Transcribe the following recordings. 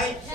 来。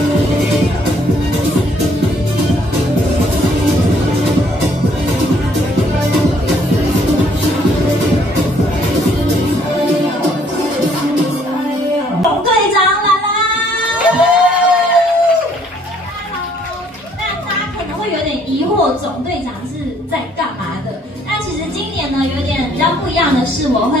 会有点疑惑，总队长是在干嘛的？那其实今年呢，有点比较不一样的是，我会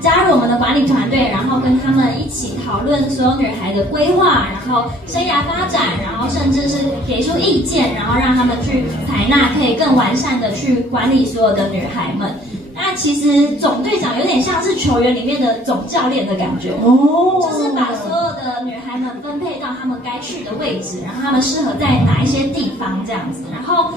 加入我们的管理团队，然后跟他们一起讨论所有女孩的规划，然后生涯发展，然后甚至是给出意见，然后让他们去采纳，可以更完善的去管理所有的女孩们。那其实总队长有点像是球员里面的总教练的感觉哦就是把所有的女孩们分配到她们该去的位置，然后她们适合在哪一些地方这样子。然后，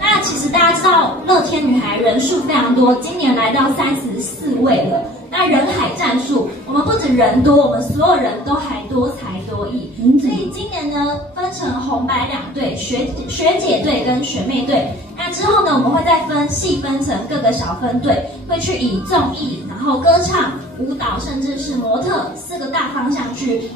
那其实大家知道乐天女孩人数非常多，今年来到三十四位了。那人海战术，我们不止人多，我们所有人都还多才多艺。所以今年呢，分成红白两队，学学姐队跟学妹队。那之后呢，我们会再分细分成各个小分队，会去以综艺，然后歌唱、舞蹈，甚至是模特四个大方向去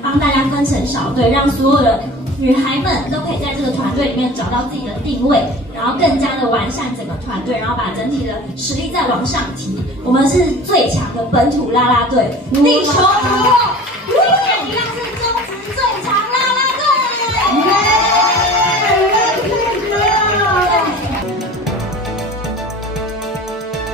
帮大家分成小队，让所有的女孩们都可以在这个团队里面找到自己的定位，然后更加的完善整个团队，然后把整体的实力再往上提。我们是最强的本土啦啦队，地球